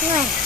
对。